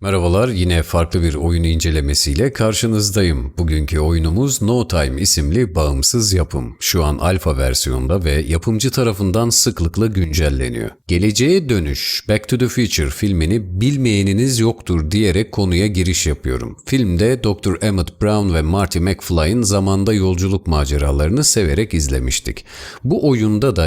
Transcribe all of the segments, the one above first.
Merhabalar, yine farklı bir oyun incelemesiyle karşınızdayım. Bugünkü oyunumuz No Time isimli bağımsız yapım. Şu an alfa versiyonda ve yapımcı tarafından sıklıkla güncelleniyor. Geleceğe Dönüş, Back to the Future filmini bilmeyeniniz yoktur diyerek konuya giriş yapıyorum. Filmde Dr. Emmett Brown ve Marty McFly'ın zamanda yolculuk maceralarını severek izlemiştik. Bu oyunda da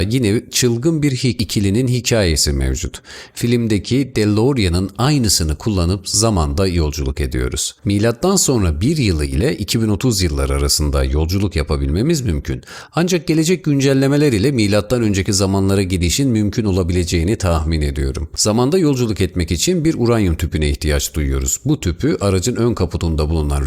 yine çılgın bir ikilinin hikayesi mevcut. Filmdeki DeLorean'ın aynısını kullanıp zamanda yolculuk ediyoruz. Milattan sonra bir yılı ile 2030 yılları arasında yolculuk yapabilmemiz mümkün. Ancak gelecek güncellemeler ile milattan önceki zamanlara gidişin mümkün olabileceğini tahmin ediyorum. Zamanda yolculuk etmek için bir uranyum tüpüne ihtiyaç duyuyoruz. Bu tüpü aracın ön kaputunda bulunan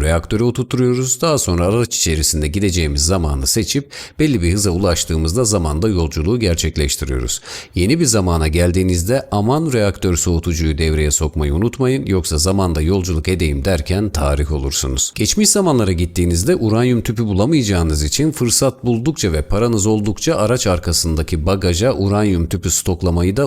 reaktöre oturtuyoruz. Daha sonra araç içerisinde gideceğimiz zamanı seçip belli bir hıza ulaştığımızda zamanda yolculuğu gerçekleştiriyoruz. Yeni bir zamana geldiğinizde aman reaktör soğutucuyu devreye sokmayı unutmayın yoksa zamanda yolculuk edeyim derken tarih olursunuz. Geçmiş zamanlara gittiğinizde uranyum tüpü bulamayacağınız için fırsat buldukça ve paranız oldukça araç arkasındaki bagaja uranyum tüpü stoklamayı da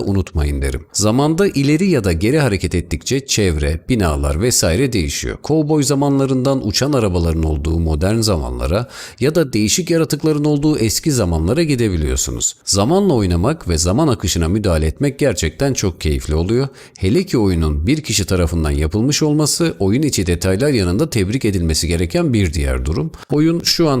unutmayın derim. Zamanda ileri ya da geri hareket ettikçe çevre, binalar vesaire değişiyor. Kovboy zamanlarından uçan arabaların olduğu modern zamanlara ya da değişik yaratıkların olduğu eski zamanlara gidebiliyorsunuz. Zamanla oynamak ve zaman akışına müdahale etmek gerçekten çok keyifli oluyor. Hele ki oyunun bir kişi tarafından yapılmış olması oyun içi detaylar yanında tebrik edilmesi gereken bir diğer durum. Oyun şu an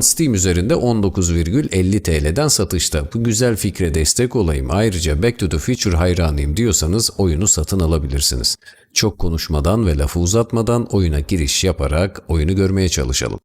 Steam üzerinde 19,50 TL'den satışta. Bu güzel fikre destek olayım. Ayrıca Back to the Future hayranıyım diyorsanız oyunu satın alabilirsiniz. Çok konuşmadan ve lafı uzatmadan oyuna giriş yaparak oyunu görmeye çalışalım.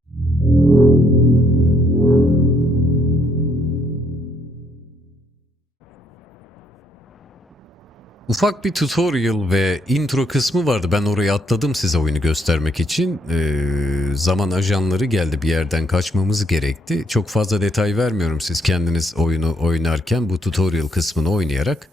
Ufak bir tutorial ve intro kısmı vardı. Ben orayı atladım size oyunu göstermek için. Ee, zaman ajanları geldi bir yerden kaçmamız gerekti. Çok fazla detay vermiyorum siz kendiniz oyunu oynarken bu tutorial kısmını oynayarak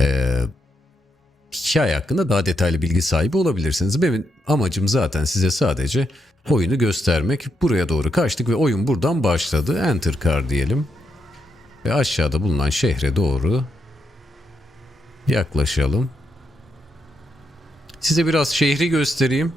ee, hikaye hakkında daha detaylı bilgi sahibi olabilirsiniz. Benim amacım zaten size sadece oyunu göstermek. Buraya doğru kaçtık ve oyun buradan başladı. Enter car diyelim. Ve aşağıda bulunan şehre doğru Yaklaşalım. Size biraz şehri göstereyim.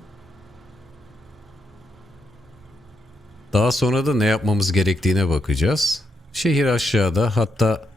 Daha sonra da ne yapmamız gerektiğine bakacağız. Şehir aşağıda. Hatta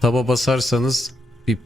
taba basarsanız bir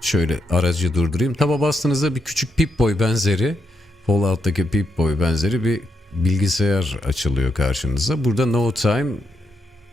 şöyle aracı durdurayım. Taba bastığınızda bir küçük Pip-Boy benzeri Fallout'taki Pip-Boy benzeri bir bilgisayar açılıyor karşınıza. Burada No Time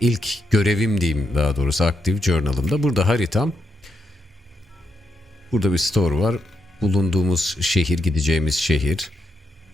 ilk görevim diyeyim daha doğrusu Active Journal'ımda. Burada haritam Burada bir store var. Bulunduğumuz şehir, gideceğimiz şehir.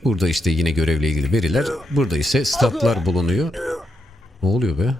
Burada işte yine görevle ilgili veriler. Burada ise statlar bulunuyor. Ne oluyor be?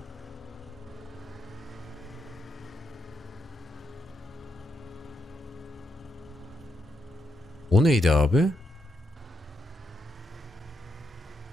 O neydi abi?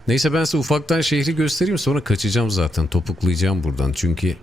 Neyse ben size ufaktan şehri göstereyim sonra kaçacağım zaten. Topuklayacağım buradan çünkü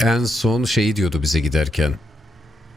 En son şeyi diyordu bize giderken.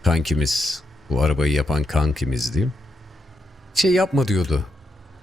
Kankimiz. Bu arabayı yapan kankimiz diyeyim. Şey yapma diyordu.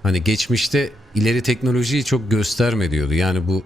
Hani geçmişte ileri teknolojiyi çok gösterme diyordu. Yani bu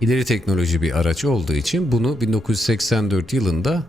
ileri teknoloji bir araç olduğu için bunu 1984 yılında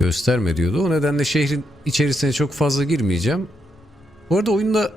gösterme diyordu. O nedenle şehrin içerisine çok fazla girmeyeceğim. Bu arada oyunda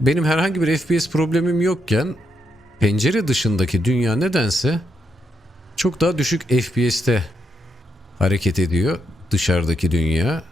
benim herhangi bir FPS problemim yokken pencere dışındaki dünya nedense çok daha düşük FPS'te hareket ediyor dışarıdaki dünya.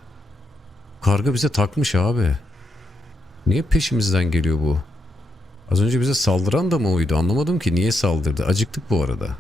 Karga bize takmış abi. Niye peşimizden geliyor bu? Az önce bize saldıran da mı oydu? Anlamadım ki niye saldırdı. Acıktık bu arada.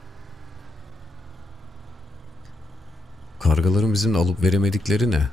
Kargaların bizim alıp veremedikleri ne?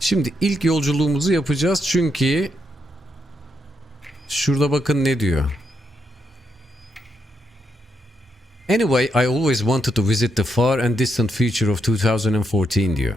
Şimdi ilk yolculuğumuzu yapacağız çünkü şurada bakın ne diyor. Anyway, I always wanted to visit the far and distant future of 2014 diyor.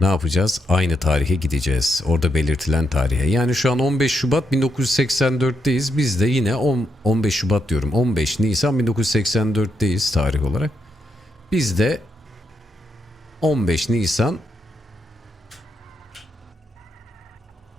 Ne yapacağız? Aynı tarihe gideceğiz. Orada belirtilen tarihe. Yani şu an 15 Şubat 1984'teyiz. Biz de yine 10, 15 Şubat diyorum. 15 Nisan 1984'teyiz tarih olarak. Biz de 15 Nisan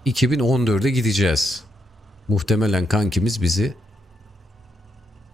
2014'e gideceğiz. Muhtemelen kankimiz bizi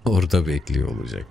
orada bekliyor olacak.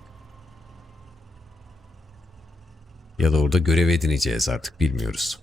Ya da orada görev edineceğiz artık bilmiyoruz.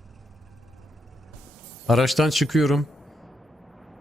Araçtan çıkıyorum.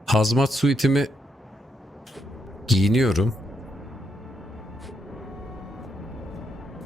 Hazmat suitimi giyiniyorum.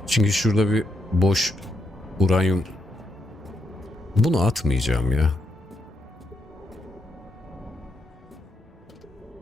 Çünkü şurada bir boş uranyum bunu atmayacağım ya.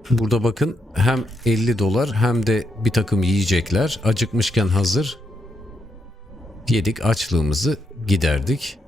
Burada bakın hem 50 dolar hem de bir takım yiyecekler. Acıkmışken hazır. Yedik açlığımızı giderdik.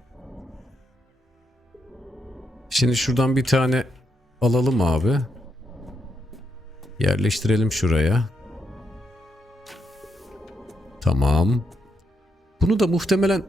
Şimdi şuradan bir tane alalım abi. Yerleştirelim şuraya. Tamam. Bunu da muhtemelen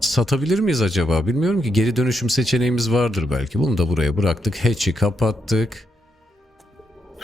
satabilir miyiz acaba? Bilmiyorum ki geri dönüşüm seçeneğimiz vardır belki. Bunu da buraya bıraktık. Hatch'i kapattık.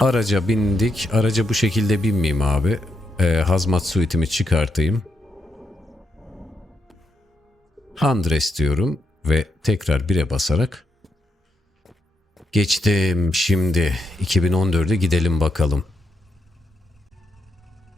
Araca bindik. Araca bu şekilde binmeyeyim abi. Ee, hazmat suitimi çıkartayım. Andres diyorum ve tekrar 1'e basarak geçtim. Şimdi 2014'e gidelim bakalım.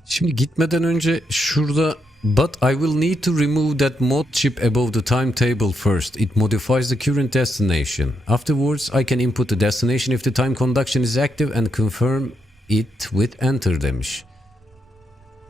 Şimdi gitmeden önce şurada But I will need to remove that mod chip above the timetable first. It modifies the current destination. Afterwards, I can input the destination if the time conduction is active and confirm it with enter demiş.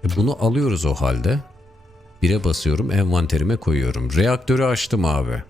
E bunu alıyoruz o halde. Bire basıyorum, envanterime koyuyorum. Reaktörü açtım abi.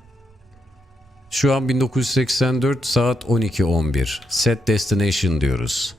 Şu an 1984 saat 12.11. Set destination diyoruz.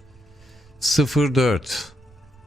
04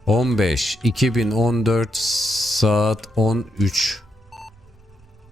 15 2014 saat 13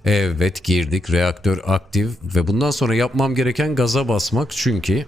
Evet girdik reaktör aktif ve bundan sonra yapmam gereken gaza basmak çünkü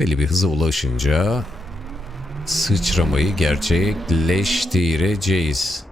belli bir hıza ulaşınca sıçramayı gerçekleştireceğiz.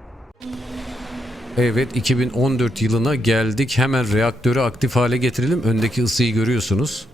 Evet 2014 yılına geldik hemen reaktörü aktif hale getirelim öndeki ısıyı görüyorsunuz.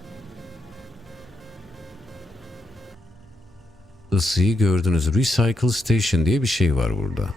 Isıyı gördünüz. Recycle Station diye bir şey var burada.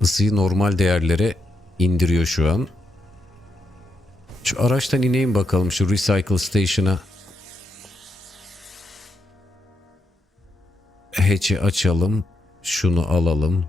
Isıyı normal değerlere indiriyor şu an. Şu araçtan ineyim bakalım şu Recycle Station'a. Hatch'i açalım. Şunu alalım.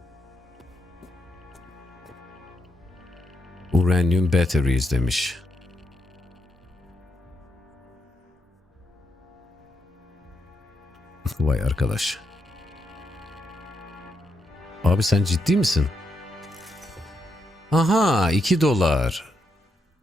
Uranium Batteries demiş. Vay arkadaş. Abi sen ciddi misin? Aha 2 dolar.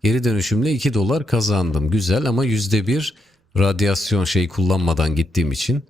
Geri dönüşümle 2 dolar kazandım. Güzel ama yüzde bir radyasyon şey kullanmadan gittiğim için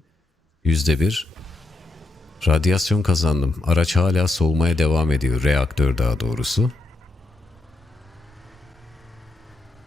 yüzde bir radyasyon kazandım. Araç hala soğumaya devam ediyor. Reaktör daha doğrusu.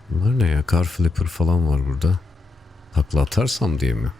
Bunlar ne ya? Car flipper falan var burada. Takla atarsam diye mi?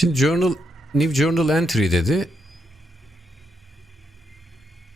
Şimdi journal new journal entry dedi.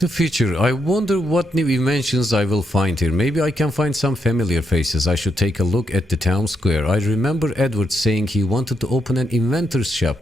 The future. I wonder what new inventions I will find here. Maybe I can find some familiar faces. I should take a look at the town square. I remember Edward saying he wanted to open an inventor's shop.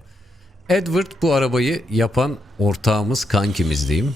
Edward bu arabayı yapan ortağımız, kankimiz diyeyim.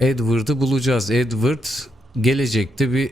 Edward'ı bulacağız. Edward gelecekte bir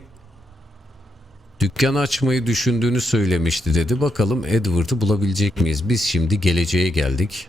dükkan açmayı düşündüğünü söylemişti dedi. Bakalım Edward'ı bulabilecek miyiz? Biz şimdi geleceğe geldik.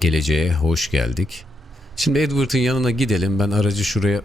Geleceğe hoş geldik. Şimdi Edward'ın yanına gidelim. Ben aracı şuraya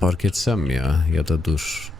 park etsem mi ya? Ya da dur.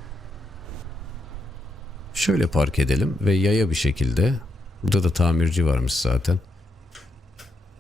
Şöyle park edelim ve yaya bir şekilde. Burada da tamirci varmış zaten.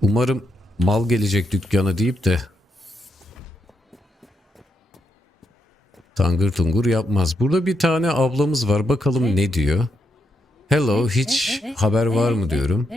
Umarım mal gelecek dükkana deyip de Tangır tungur yapmaz. Burada bir tane ablamız var. Bakalım ne diyor. Hello hiç haber var mı diyorum.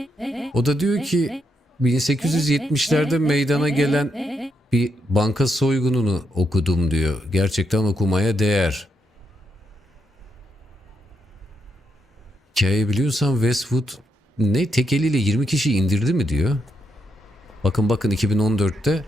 O da diyor ki 1870'lerde meydana gelen bir banka soygununu okudum diyor. Gerçekten okumaya değer. Hikayeyi biliyorsan Westwood ne tek eliyle 20 kişi indirdi mi diyor. Bakın bakın 2014'te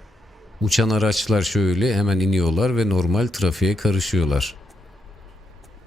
Uçan araçlar şöyle hemen iniyorlar ve normal trafiğe karışıyorlar.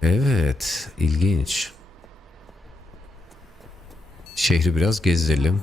Evet, ilginç. Şehri biraz gezelim.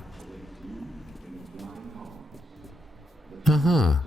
Aha.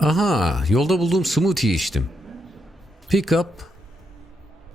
Aha yolda bulduğum smoothie içtim. Pick up.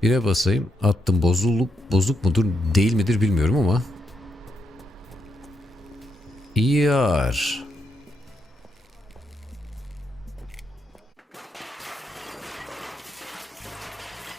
Bire basayım. Attım bozuluk bozuk mudur değil midir bilmiyorum ama. ER.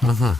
Aha.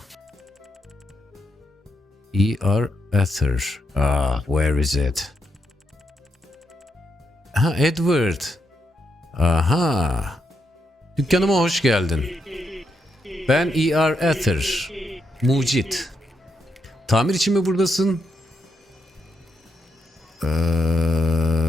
ER Ether. Ah, where is it? Ha Edward. Aha. Dükkanıma hoş geldin. Ben ER Ether. Mucit. Tamir için mi buradasın? Ee,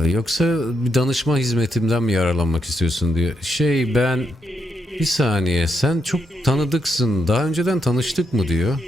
yoksa bir danışma hizmetimden mi yararlanmak istiyorsun diyor. Şey ben... Bir saniye sen çok tanıdıksın. Daha önceden tanıştık mı diyor.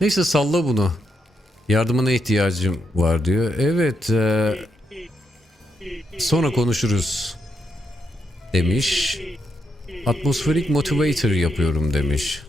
Neyse salla bunu. Yardımına ihtiyacım var diyor. Evet. e, sonra konuşuruz. Demiş. Atmosferik motivator yapıyorum demiş.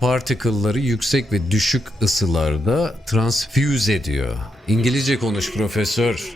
Particle'ları yüksek ve düşük ısılarda transfuse ediyor. İngilizce konuş profesör.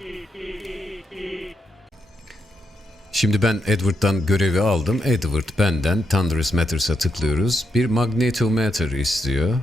Şimdi ben Edward'dan görevi aldım. Edward benden Thunderous Matters'a tıklıyoruz. Bir magnetometer istiyor.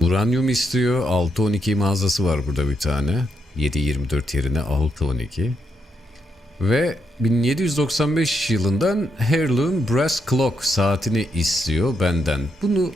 Uranyum istiyor. 612 mağazası var burada bir tane. 724 yerine 612. Ve 1795 yılından Heirloom Brass Clock saatini istiyor benden. Bunu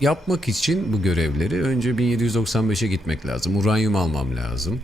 yapmak için bu görevleri önce 1795'e gitmek lazım. Uranyum almam lazım.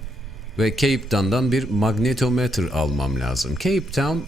Ve Cape Town'dan bir magnetometer almam lazım. Cape Town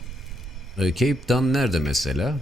e, Cape Town nerede mesela?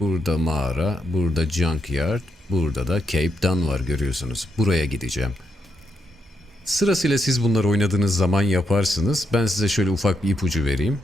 Burada mağara, burada junkyard, burada da Cape Town var görüyorsunuz. Buraya gideceğim. Sırasıyla siz bunları oynadığınız zaman yaparsınız. Ben size şöyle ufak bir ipucu vereyim.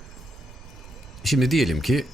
Şimdi diyelim ki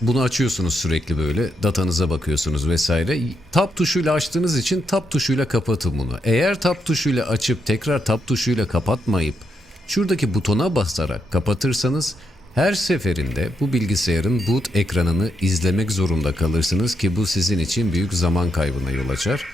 bunu açıyorsunuz sürekli böyle datanıza bakıyorsunuz vesaire. Tab tuşuyla açtığınız için tab tuşuyla kapatın bunu. Eğer tab tuşuyla açıp tekrar tab tuşuyla kapatmayıp şuradaki butona basarak kapatırsanız her seferinde bu bilgisayarın boot ekranını izlemek zorunda kalırsınız ki bu sizin için büyük zaman kaybına yol açar.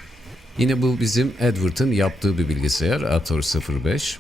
Yine bu bizim Edward'ın yaptığı bir bilgisayar Ator 05.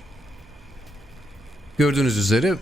Gördüğünüz üzere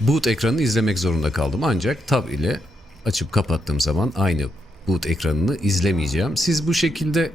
boot ekranını izlemek zorunda kaldım. Ancak tab ile açıp kapattığım zaman aynı boot ekranını izlemeyeceğim. Siz bu şekilde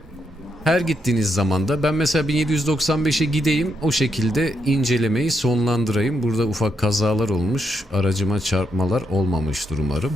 her gittiğiniz zaman da ben mesela 1795'e gideyim o şekilde incelemeyi sonlandırayım. Burada ufak kazalar olmuş. Aracıma çarpmalar olmamıştır umarım.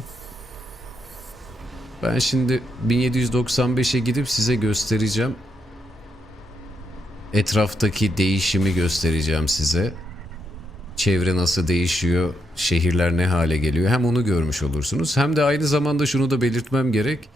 Ben şimdi 1795'e gidip size göstereceğim. Etraftaki değişimi göstereceğim size çevre nasıl değişiyor, şehirler ne hale geliyor hem onu görmüş olursunuz. Hem de aynı zamanda şunu da belirtmem gerek.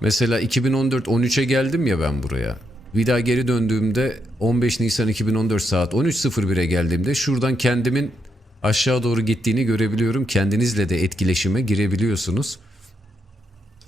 Mesela 2014-13'e geldim ya ben buraya. Bir daha geri döndüğümde 15 Nisan 2014 saat 13.01'e geldiğimde şuradan kendimin aşağı doğru gittiğini görebiliyorum. Kendinizle de etkileşime girebiliyorsunuz.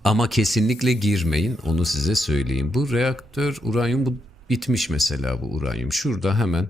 Ama kesinlikle girmeyin onu size söyleyeyim. Bu reaktör uranyum bu bitmiş mesela bu uranyum. Şurada hemen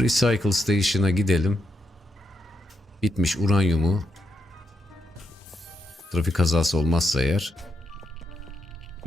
Recycle Station'a gidelim. Bitmiş uranyumu. Trafik kazası olmazsa eğer.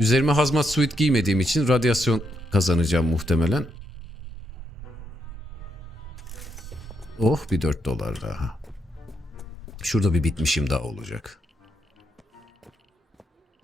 Üzerime hazmat suit giymediğim için radyasyon kazanacağım muhtemelen. Oh bir 4 dolar daha. Şurada bir bitmişim daha olacak.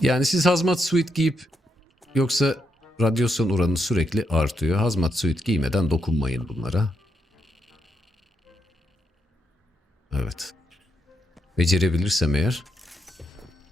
Yani siz hazmat suit giyip yoksa radyasyon oranı sürekli artıyor. Hazmat suit giymeden dokunmayın bunlara. Evet. Becerebilirsem eğer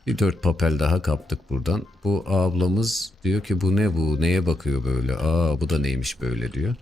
bir dört papel daha kaptık buradan. Bu ablamız diyor ki bu ne bu? Neye bakıyor böyle? Aa bu da neymiş böyle diyor.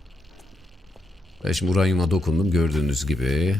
Ben şimdi uranyuma dokundum gördüğünüz gibi.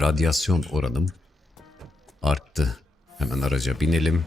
Radyasyon oranım arttı. Hemen araca binelim.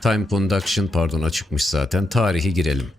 Time conduction pardon açıkmış zaten. Tarihi girelim.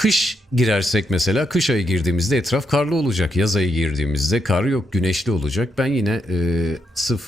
Kış girersek mesela kış ayı girdiğimizde etraf karlı olacak. Yaz ayı girdiğimizde kar yok güneşli olacak. Ben yine e,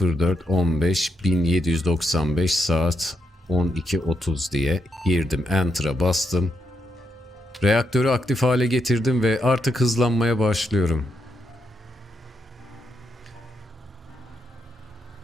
04 15 1795 saat 12.30 diye girdim. Enter'a bastım. Reaktörü aktif hale getirdim ve artık hızlanmaya başlıyorum.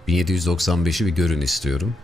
1795'i bir görün istiyorum.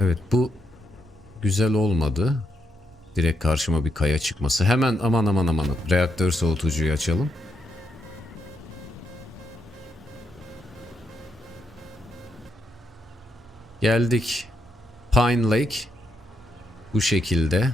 Evet bu güzel olmadı. Direkt karşıma bir kaya çıkması. Hemen aman aman aman reaktör soğutucuyu açalım. Geldik. Pine Lake. Bu şekilde.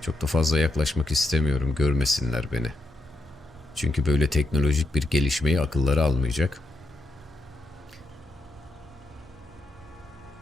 Çok da fazla yaklaşmak istemiyorum. Görmesinler beni. Çünkü böyle teknolojik bir gelişmeyi akılları almayacak.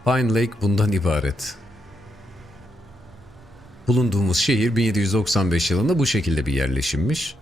Pine Lake bundan ibaret. Bulunduğumuz şehir 1795 yılında bu şekilde bir yerleşimmiş.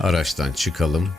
Araçtan çıkalım.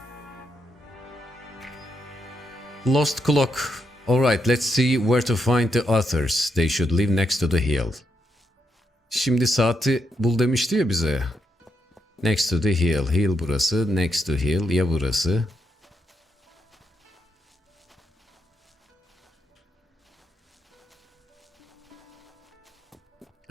Lost Clock. Alright, let's see where to find the authors. They should live next to the hill. Şimdi saati bul demişti ya bize. Next to the hill. Hill burası. Next to hill. Ya burası.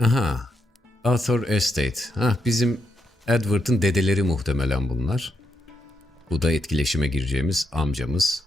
Aha. Arthur Estate. Ha, bizim Edward'ın dedeleri muhtemelen bunlar. Bu da etkileşime gireceğimiz amcamız.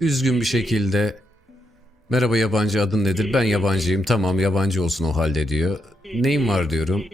Üzgün bir şekilde Merhaba yabancı adın nedir? Ben yabancıyım. Tamam yabancı olsun o halde diyor. Neyim var diyorum.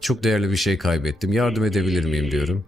Çok değerli bir şey kaybettim. Yardım edebilir miyim diyorum.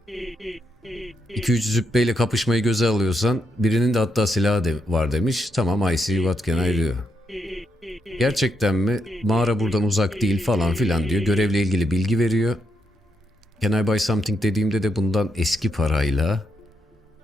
2-3 züppeyle kapışmayı göze alıyorsan birinin de hatta silahı de var demiş. Tamam I see what can I do? Gerçekten mi? Mağara buradan uzak değil falan filan diyor. Görevle ilgili bilgi veriyor. Can I buy something dediğimde de bundan eski parayla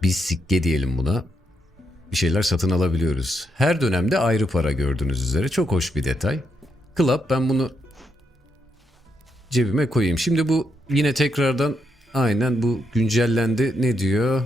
bir sikke diyelim buna bir şeyler satın alabiliyoruz. Her dönemde ayrı para gördüğünüz üzere. Çok hoş bir detay. Club ben bunu cebime koyayım. Şimdi bu yine tekrardan aynen bu güncellendi. Ne diyor?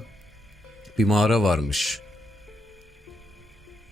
Bir mağara varmış.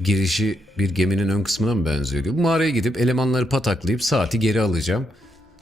Girişi bir geminin ön kısmına mı benziyor diyor. Bu mağaraya gidip elemanları pataklayıp saati geri alacağım.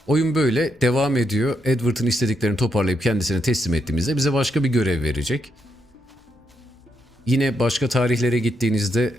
Oyun böyle devam ediyor. Edward'ın istediklerini toparlayıp kendisine teslim ettiğimizde bize başka bir görev verecek. Yine başka tarihlere gittiğinizde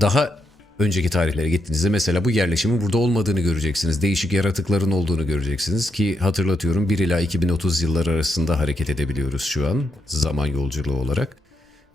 daha önceki tarihlere gittiğinizde mesela bu yerleşimin burada olmadığını göreceksiniz. Değişik yaratıkların olduğunu göreceksiniz ki hatırlatıyorum 1 ila 2030 yılları arasında hareket edebiliyoruz şu an zaman yolculuğu olarak.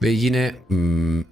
Ve yine hmm,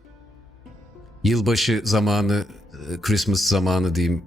yılbaşı zamanı, Christmas zamanı diyeyim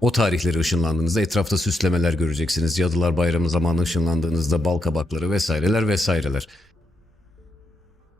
o tarihleri ışınlandığınızda etrafta süslemeler göreceksiniz. Cadılar Bayramı zamanı ışınlandığınızda bal kabakları vesaireler vesaireler.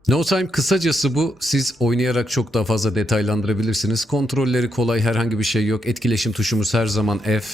No Time kısacası bu. Siz oynayarak çok daha fazla detaylandırabilirsiniz. Kontrolleri kolay herhangi bir şey yok. Etkileşim tuşumuz her zaman F.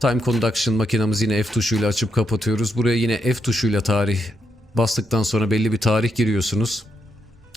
Time Conduction makinamız yine F tuşuyla açıp kapatıyoruz. Buraya yine F tuşuyla tarih bastıktan sonra belli bir tarih giriyorsunuz.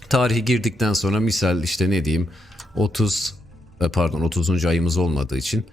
Tarihi girdikten sonra misal işte ne diyeyim 30 e, pardon 30. ayımız olmadığı için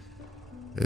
e,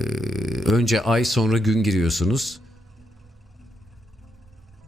önce ay sonra gün giriyorsunuz.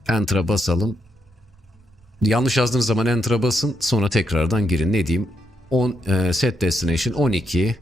Enter'a basalım. Yanlış yazdığınız zaman Enter'a basın sonra tekrardan girin. Ne diyeyim? 10, e, set destination 12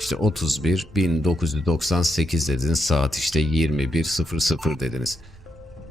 işte 31 1998 dediniz saat işte 21.00 dediniz.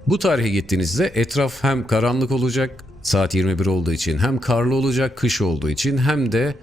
Bu tarihe gittiğinizde etraf hem karanlık olacak saat 21 olduğu için hem karlı olacak kış olduğu için hem de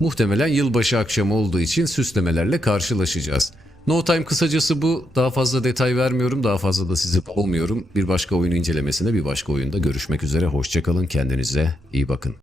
muhtemelen yılbaşı akşamı olduğu için süslemelerle karşılaşacağız. No Time kısacası bu. Daha fazla detay vermiyorum. Daha fazla da sizi olmuyorum. Bir başka oyunu incelemesinde bir başka oyunda görüşmek üzere. Hoşçakalın. Kendinize iyi bakın.